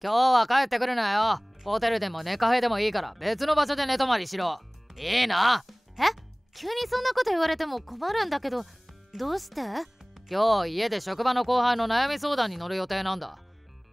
今日は帰ってくるなよ。ホテルでもネカフェでもいいから別の場所で寝泊まりしろ。いいなえ？急にそんなこと言われても困るんだけどどうして？今日家で職場の後輩の悩み相談に乗る予定なんだ。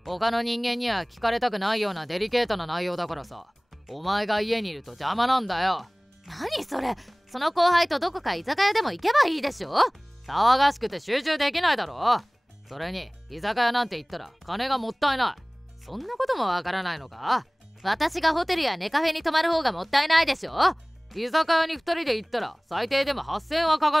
他の人間には聞かれたくないようなデリケートな内容だからさ。お前が家にいると邪魔なんだよ。何それ？その後輩とどこか居酒屋でも行けばいいでしょ？騒がしくて集中できないだろ。それに居酒屋なんて言ったら金がもったいないそんなこともわからないのか？私がホテルやネカフェに泊まる方がもったいないでしょ？居酒屋に2人で行ったら最低でも8000円はかか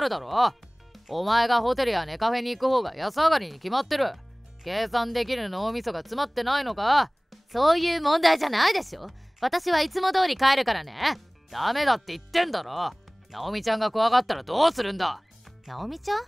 るだろ？お前がホテルやネカフェに行く方が安上がりに決まってる。計算できる脳みそが詰まってないのか？そういう問題じゃないでしょ。私はいつも通り帰るからね。ダメだって言ってんだろ？ナオミちゃんが怖がったらどうするんだ？ナオミちゃん？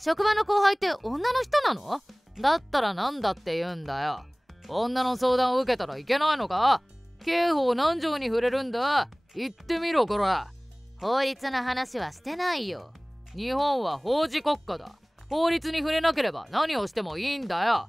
職場の後輩って女の人なの？だったらなんだって言うんだよ女の相談を受けたらいけないのか？刑法何条に触れるんだ？言ってみろこら。法律の話はしてないよ。日本は法治国家だ。法律に触れなければ何をしてもいいんだよ。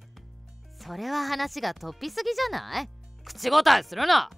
それは話が突飛すぎじゃない？口答えするな。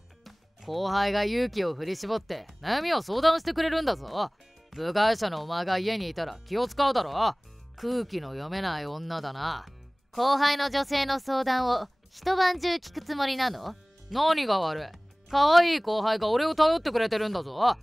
後輩が勇気を振り絞って悩みを相談してくれるんだぞ。部外者のお前が家にいたら気を使うだろ。空気の読めない女だな。後輩の女性の相談を一晩中聞くつもりなの？何が悪い？可愛い後輩が俺を頼ってくれてるんだぞ。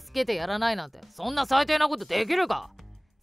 助けてやらないなんて。そんな最低なことできるか？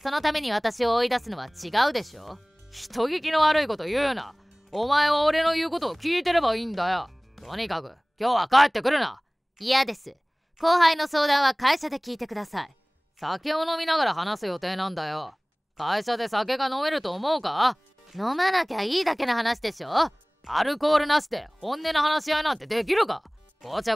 そのために私を追い出すのは違うでしょ？人聞きの悪いこと言うな。お前は俺の言うことを聞いてればいいんだよ。とにかく今日は帰ってくるな。嫌です。後輩の相談は会社で聞いてください。酒を飲みながら話す予定なんだよ。会社で酒が飲めると思うか？飲まなきゃいいだけの話でしょ？アルコールなしで本音の話し合いなんてできるか？ごちゃ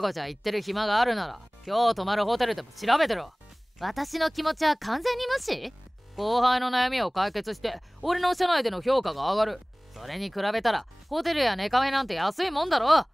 ごちゃ言ってる暇があるなら今日泊まるホテルでも調べてろ。私の気持ちは完全に無視？後輩の悩みを解決して俺の社内での評価が上がる。それに比べたらホテルやネカフェなんて安いもんだろ？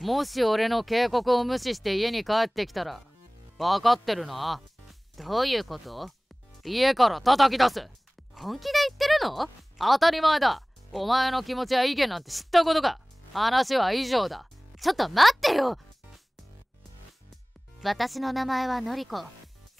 もし俺の警告を無視して家に帰ってきたら分かってるな。どういうこと？家から叩き出す。本気で言ってるの？当たり前だお前の気持ちや意見なんて知ったことか。話は以上だ。ちょっと待ってよ。私の名前はのりこ。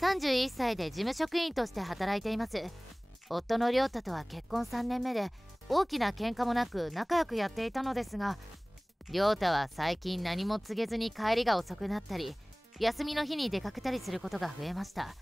31歳で事務職員として働いています。夫の亮太とは結婚3年目で大きな喧嘩もなく仲良くやっていたのですが亮太は最近何も告げずに帰りが遅くなったり休みの日に出かけたりすることが増えました。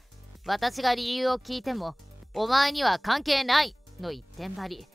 私が理由を聞いてもお前には関係ないの一点張り。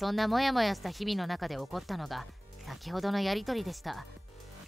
そんなモヤモヤした日々の中で起こったのが先ほどのやり取りでした。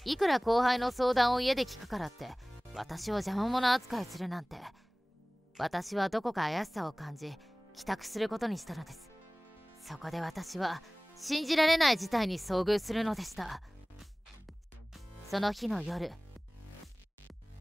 いくら後輩の相談を家で聞くからって私を邪魔者扱いするなんて。私はどこか怪しさを感じ帰宅することにしたのです。そこで私は信じられない事態に遭遇するのでした。その日の夜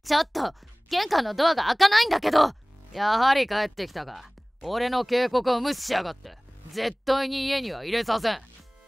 ちょっと玄関のドアが開かないんだけどやはり帰ってきたか。俺の警告を無視しやがって。絶対に家には入れさせん。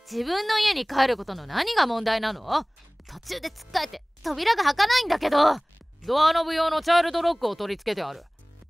自分の家に帰ることの何が問題なの？途中でつっかえて扉が開かないんだけど。ドアノブ用のチャイルドロックを取り付けてある。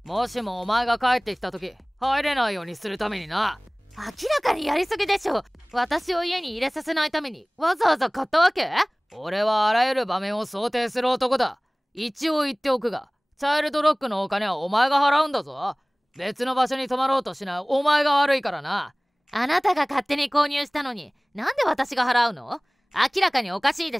もしもお前が帰ってきた時入れないようにするためにな。明らかにやりすぎでしょ。私を家に入れさせないためにわざわざ買ったわけ？俺はあらゆる場面を想定する男だ。一応言っておくがチャイルドロックのお金はお前が払うんだぞ。別の場所に泊まろうとしないお前が悪いからなあなたが勝手に購入したのになんで私が払うの？明らかにおかしいで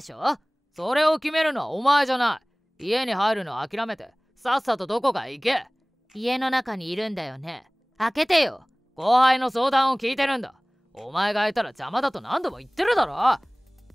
しょ？それを決めるのはお前じゃない。家に入るのを諦めてさっさとどこか行け。家の中にいるんだよね。開けてよ。後輩の相談を聞いてるんだ。お前がいたら邪魔だと何度も言ってるだろ。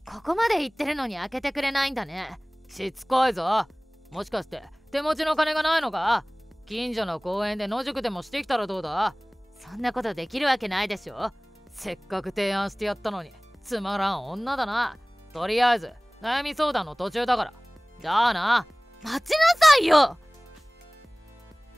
ここまで言ってるのに開けてくれないんだね。しつこいぞ。もしかして手持ちの金がないのか？近所の公園で野宿でもしてきたらどうだ？そんなことできるわけないでしょ。せっかく提案してやったのにつまらん女だな。とりあえず悩み相談の途中だから。じゃあな。待ちなさいよ。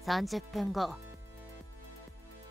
30分後。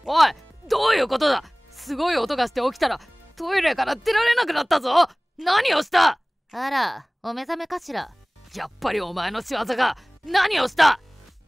おいどういうことだ。すごい音がして起きたらトイレから出られなくなったぞ。何をした。あらお目覚めかしら。やっぱりお前の仕業が。何をした。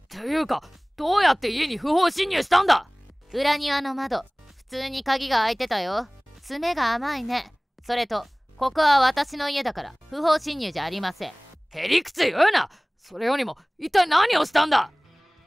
っていうかどうやって家に不法侵入したんだ裏庭の窓。普通に鍵が開いてたよ。爪が甘いね。それとここは私の家だから不法侵入じゃありません。へりくつ言うな。それよりも一体何をしたんだ？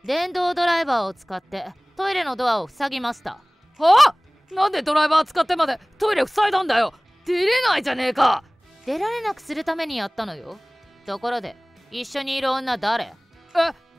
電動ドライバーを使ってトイレのドアを塞ぎました。はあ？なんでドライバー使ってまでトイレ塞いだんだよ。出れないじゃねえか。出られなくするためにやったのよところで一緒にいる女誰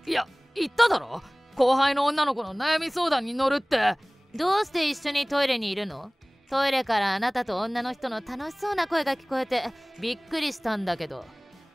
えいや言っただろ後輩の女の子の悩み相談に乗るって。どうして一緒にトイレにいるの？トイレからあなたと女の人の楽しそうな声が聞こえてびっくりしたんだけど。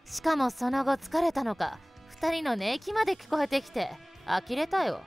しかもその後疲れたのか2人の寝息まで聞こえてきて呆れたよ。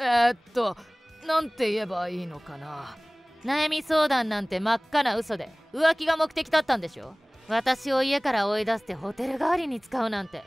えー、っとなんて言えばいいのかな。悩み相談なんて真っ赤な嘘で浮気が目的だったんでしょ？私を家から追い出してホテル代わりに使うなんて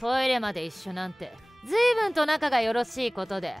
トイレまで一緒なんて随分と仲がよろしいことで。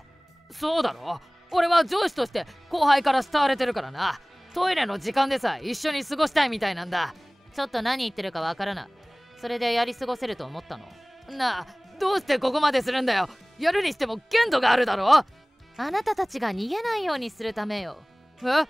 そうだろ？俺は上司として後輩から慕われてるからな。トイレの時間でさ一緒に過ごしたいみたいなんだ。ちょっと何言ってるかわからない。それでやり過ごせると思ったの？なあどうしてここまでするんだよ。やるにしても限度があるだろ？あなたたちが逃げないようにするためよ。え？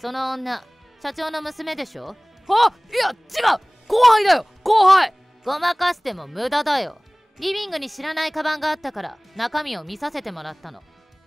その女社長の娘でしょ？はいや違う！後輩だよ。後輩。ごまかしても無駄だよリビングに知らないカバンがあったから中身を見させてもらったの。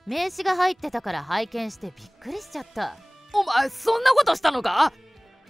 名刺が入ってたから拝見してびっくりしちゃった。お前そんなことしたのか？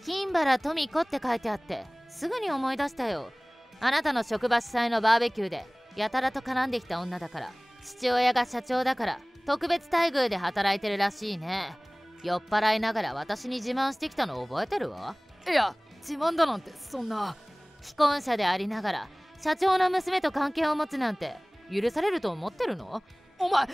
金原富子って書いてあってすぐに思い出したよ。あなたの職場主催のバーベキューでやたらと絡んできた女だから父親が社長だから特別待遇で働いてるらしいね。酔っ払いながら私に自慢してきたの覚えてるわ？いや自慢だなんてそんな。既婚者でありながら社長の娘と関係を持つなんて許されると思ってるの？お前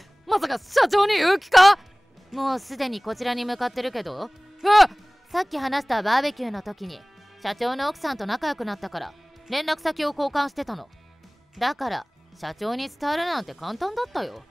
まさか社長に言う気か？もうすでにこちらに向かってるけど。え？さっき話したバーベキューの時に社長の奥さんと仲良くなったから連絡先を交換してたの。だから社長に伝えるなんて簡単だったよ。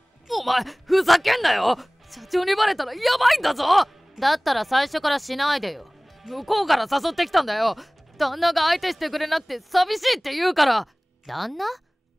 お前ふざけんなよ！社長にバレたらヤバいんだぞ！だったら最初からしないでよ。向こうから誘ってきたんだよ！旦那が相手してくれなくて寂しいって言うから旦那？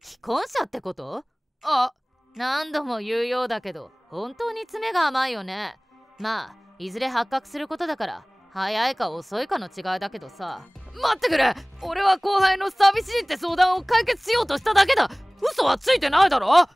既婚者ってこと？あ何度も言うようだけど本当に詰めが甘いよね。まあいずれ発覚することだから早いか遅いかの違いだけどさ。待ってくれ！俺は後輩の寂しいって相談を解決しようとしただけだ。嘘はついてないだろ？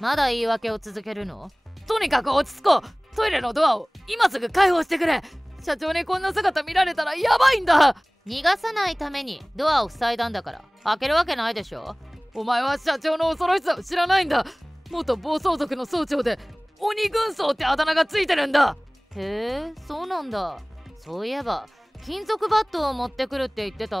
まだ言い訳を続けるの？とにかく落ち着こう。トイレのドアを今すぐ開放してくれ。社長にこんな姿見られたらヤバいんだ逃がさないためにドアを塞いだんだから。開けるわけないでしょ？お前は社長の恐ろしさを知らないんだ。元暴走族の総長で鬼軍曹ってあだ名がついてるんだ。へえそうなんだ。そういえば金属バットを持ってくるって言ってた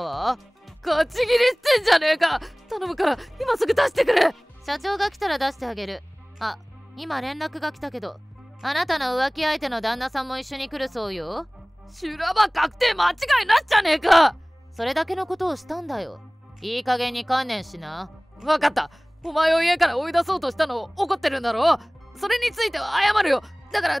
わ。ガチギリしてんじゃねえか。頼むから今すぐ出してくれ。社長が来たら出してあげる。あ今連絡が来たけどあなたの浮気相手の旦那さんも一緒に来るそうよ修羅場確定間違いなっちゃねえか。それだけのことをしたんだよ。いい加減に観念しな。分かった。お前を家から追い出そうとしたのを怒ってるんだろ。それについては謝るよ。だから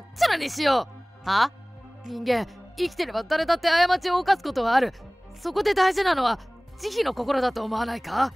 チャラにしよう。は？人間生きてれば誰だって過ちを犯すことはある。そこで大事なのは慈悲の心だと思わないか？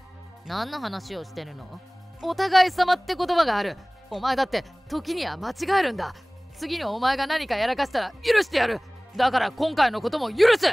何の話をしてるの？お互い様って言葉がある。お前だって時には間違えるんだ。次にお前が何かやらかしたら許してやるだから今回のことも許す。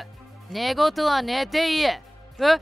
寝言は寝て言え。え？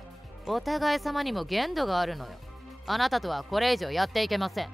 お互い様にも限度があるのよ。あなたとはこれ以上やっていけません。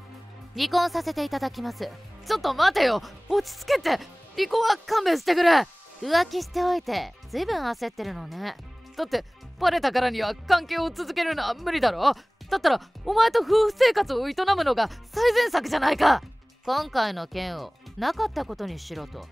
離婚させていただきます。ちょっと待てよ。落ち着けて。離婚は勘弁してくれ。浮気しておいてずいぶん焦ってるのね。だってバレたからには関係を続けるのは無理だろ。だったらお前と夫婦生活を営むのが最善策じゃないか。今回の件をなかったことにしろと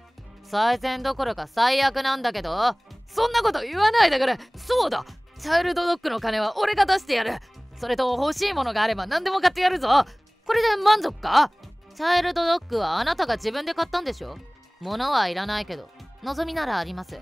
最善どころか最悪なんだけど。そんなこと言わないでくれ。そうだ。チャイルドドッグの金は俺が出してやる。それと欲しいものがあれば何でも買ってやるぞ。これで満足か？チャイルドドッグはあなたが自分で買ったんでしょ？物はいらないけど。望みならあります。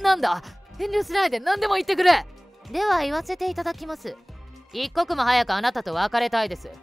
なんだ？遠慮しないで何でも言ってくれ。では言わせていただきます。一刻も早くあなたと別れたいです。いや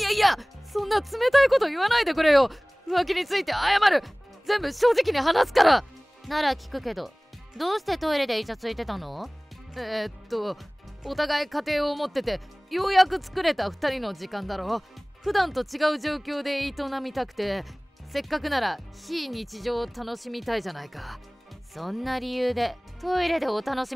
いやいや。そんな冷たいこと言わないでくれよ。浮気について謝る全部正直に話すから。なら聞くけどどうしてトイレでイチャついてたの？えー、っとお互い家庭を持っててようやく作れた2人の時間だろ普段と違う状況で営みたくてせっかくなら非日常を楽しみたいじゃないか。そんな理由でトイレでお楽し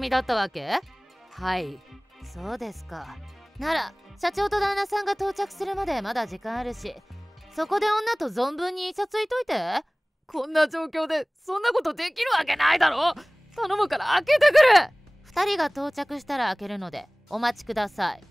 みだったわけ？はい。そうですか。なら社長と旦那さんが到着するまでまだ時間あるしそこで女と存分にイチャついといてこんな状況でそんなことできるわけないだろ。頼むから開けてくれ。2人が到着したら開けるのでお待ちください。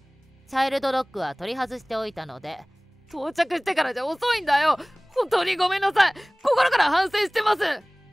チャイルドロックは取り外しておいたので。到着してからじゃ遅いんだよ。本当にごめんなさい。心から反省してます。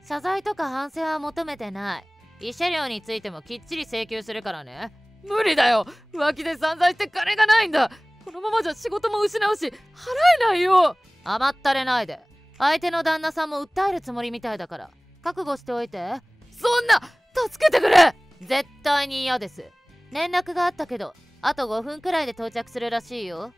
謝罪とか反省は求めてない。慰謝料についてもきっちり請求するからね。無理だよ。浮気で散財して金がないんだ。このままじゃ仕事も失うし払えないよ。甘ったれないで相手の旦那さんも訴えるつもりみたいだから。覚悟しておいて。そんな助けてくれ。絶対に嫌です。連絡があったけどあと5分くらいで到着するらしいよ。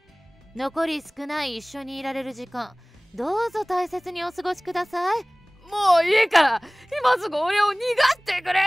残り少ない一緒にいられる時間どうぞ大切にお過ごしください。もういいから今すぐ俺を逃がしてくれよ。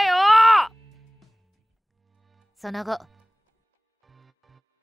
その後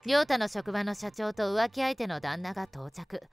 亮太の職場の社長と浮気相手の旦那が到着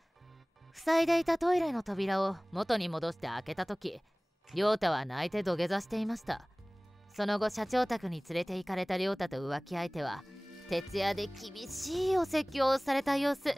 塞いでいたトイレの扉を元に戻して開けた時亮太は泣いて土下座していました。その後社長宅に連れて行かれた亮太と浮気相手は徹夜で厳しいお説教をされた様子。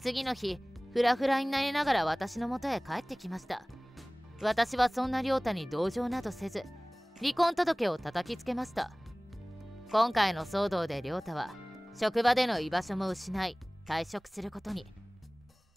次の日フラフラになりながら私の元へ帰ってきました。私はそんな亮太に同情などせず離婚届を叩きつけました。今回の騒動で亮太は職場での居場所も失い退職することに。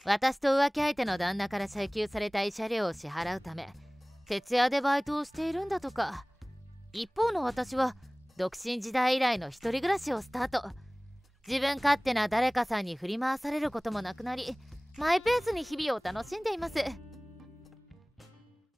私と浮気相手の旦那から請求された慰謝料を支払うため徹夜でバイトをしているんだとか。一方の私は独身時代以来の一人暮らしをスタート。自分勝手な誰かさんに振り回されることもなくなりマイペースに日々を楽しんでいます。